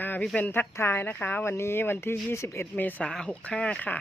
ค่ะพี่เพนทักทายนะคะ วันนี้วันที่ 21 เมษายน65 ค่ะ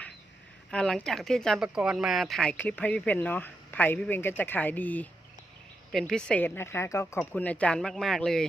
หลังจากที่อาจารย์ประกรณ์มาถ่ายคลิปให้พี่เพนเนาะไผ่พี่เพนก็จะขายดี เป็นพิเศษนะคะ ก็ขอบคุณอาจารย์มากๆเลย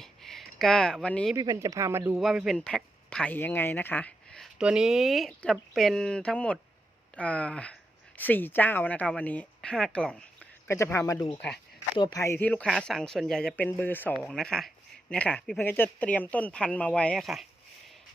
ก็วันนี้พี่เพนจะพามาดูว่าพี่เพนแพ็คไผ่ยังไงนะคะ ตัวนี้จะเป็นทั้งหมดสี่เจ้านะคะ วันนี้ห้ากล่องก็จะพามาดูค่ะ ตัวไผ่ที่ลูกค้าสั่งส่วนใหญ่จะเป็นเบอร์สองนะคะเนี่ยค่ะ พี่เพันธุ์ก็จะเตรียมต้นพันธุ์มาไว้อะค่ะ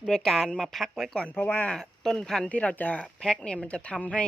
โดยการมาพักไว้ก่อน เพราะว่าต้นพันธุ์ที่เราจะแพ็คเนี่ยมันจะทำให้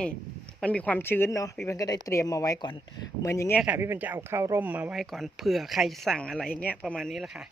มันมีความชื้นเนาะพี่เพันธุ์ก็ได้เตรียมมาไว้ก่อน เหมือนอย่างเงี้ยค่ะพี่เพันธุ์จะเอาเข้าร่มมาไว้ก่อนเผื่อใครสั่งอะไรอย่างเงี้ยประมาณนี้แหละค่ะ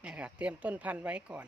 เนี่ยค่ะ เตรียมต้นพันธุ์ไว้ก่อน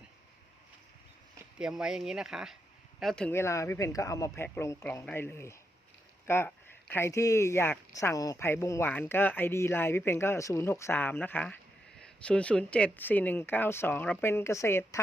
เตรียมไว้อย่างนี้นะคะ แล้วถึงเวลาพี่เพนก็เอามาแพ็คลงกล่องได้เลย ก็ ใครที่อยากสั่งไผ่บงหวานก็ไอดีไลน์พี่เพนก็ศูนย์หกสามนะคะ 0 0 7 4 1 9 2 เราเป็นเกษตรท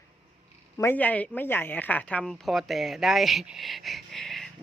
ำไม่ใหญ่ไม่ใหญ่อะค่ะทำพอแต่ได้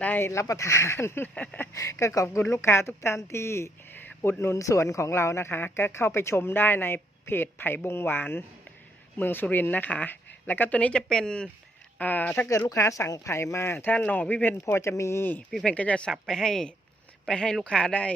ได้รับประทาน ก็ขอบคุณลูกค้าทุกท่านที่อุดหนุนสวนของเรานะคะ ก็เข้าไปชมได้ในเพจไผ่บงหวานเมืองสุรินทร์นะคะ แล้วก็ตัวนี้จะเป็น ถ้าเกิดลูกค้าสั่งไผ่มา ถ้าหน่อพี่เพนพอจะมี พี่เพนก็จะสับไปให้ไปให้ลูกค้าได้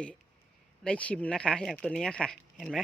ได้ชิมนะคะ อย่างตัวนี้ค่ะ เห็นไหม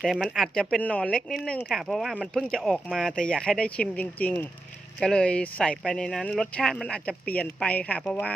แต่มันอาจจะเป็นหน่อเล็กนิดนึงค่ะ เพราะว่ามันเพิ่งจะออกมาแต่อยากให้ได้ชิมจริง ๆ ก็เลยใส่ไปในนั้น รสชาติมันอาจจะเปลี่ยนไปค่ะ เพราะว่า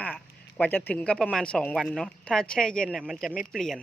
กว่าจะถึงก็ประมาณ 2 วันเนาะถ้าแช่เย็นเนี่ยมันจะไม่เปลี่ยน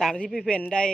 ตามที่พี่เพนได้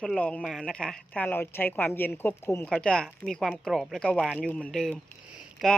ทดลองมานะคะ ถ้าเราใช้ความเย็นควบคุมเขาจะมีความกรอบแล้วก็หวานอยู่เหมือนเดิม ก็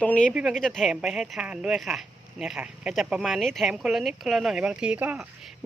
ตรงนี้พี่เพนก็จะแถมไปให้ทานด้วยค่ะเนี่ยค่ะ ก็จะประมาณนี้แถมคนละนิดคนละหน่อยบางทีก็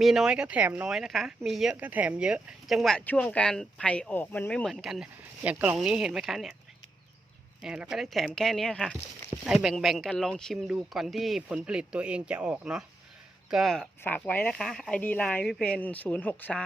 มีน้อยก็แถมน้อยนะคะ มีเยอะก็แถมเยอะ จังหวะช่วงการไผ่ออกมันไม่เหมือนกัน อย่างกล่องนี้เห็นไหมคะเนี่ยเนี่ยเราก็ได้แถมแค่นี้ค่ะ ได้แบ่งๆกันลองชิมดูก่อนที่ผลผลิตตัวเองจะออกเนาะ ก็ฝากไว้นะคะ ID Line พี่เพน0 6 3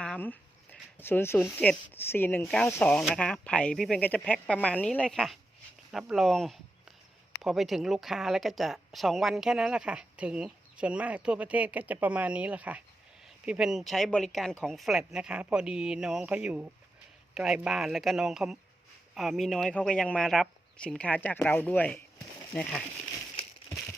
0 0 7 4 1 9 2 นะคะ ไผ่พี่เพนก็จะแพ็คประมาณนี้เลยค่ะ รับรอง พอไปถึงลูกค้าแล้วก็จะสองวันแค่นั้นแหละค่ะ ถึงส่วนมากทั่วประเทศก็จะประมาณนี้แหละค่ะ พี่เพนใช้บริการของแฟลตนะคะ พอดีน้องเขาอยู่ใกล้บ้านแล้วก็น้องเขาเอ่อมีน้อยเขาก็ยังมารับสินค้าจากเราด้วยนะคะ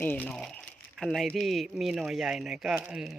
นี่หนอง อันไหนที่มีหน่อใหญ่หน่อยก็เออ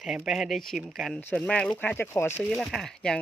แถมไปให้ได้ชิมกัน ส่วนมากลูกค้าจะขอซื้อแล้วค่ะ อย่าง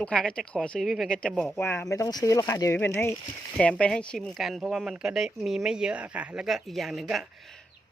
ลูกค้าก็จะขอซื้อพี่เพนก็จะบอกว่าไม่ต้องซื้อหรอกค่ะ เดี๋ยวพี่เพนให้แถมไปให้ชิมกัน เพราะว่ามันก็ได้มีไม่เยอะอะค่ะ แล้วก็อีกอย่างหนึ่งก็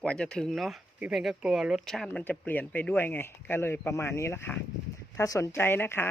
กว่าจะถึงเนาะพี่เพนก็กลัวรสชาติมันจะเปลี่ยนไปด้วยไง ก็เลยประมาณนี้ละค่ะ ถ้าสนใจนะคะ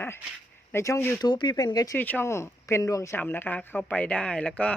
ในช่อง YouTube พี่เพนก็ชื่อช่องเพนดวงฉ่ำนะคะ เข้าไปได้แล้วก็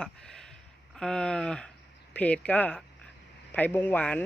เอ่อเพจก็ ไผ่บงหวาน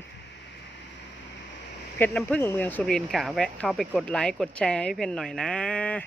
เพชรน้ำผึ้งเมืองสุรินทร์ค่ะ แวะเข้าไปกดไลค์กดแชร์ให้เพนหน่อยนะ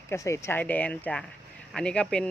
เกษตรชายแดนจ้ะอันนี้ก็เป็น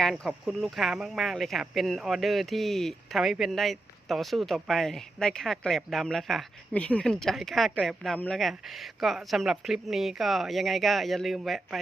การขอบคุณลูกค้ามาก ๆ เลยค่ะ เป็นออเดอร์ที่ทำให้เพนได้ต่อสู้ต่อไปได้ค่าแกลบดำแล้วค่ะ มีเงินจ่ายค่าแกลบดำแล้วค่ะ ก็สำหรับคลิปนี้ก็ยังไงก็อย่าลืมแวะไป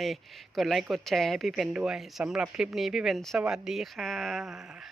กดไลค์กดแชร์ให้พี่เพนด้วยสำหรับคลิปนี้พี่เพนสวัสดีค่ะ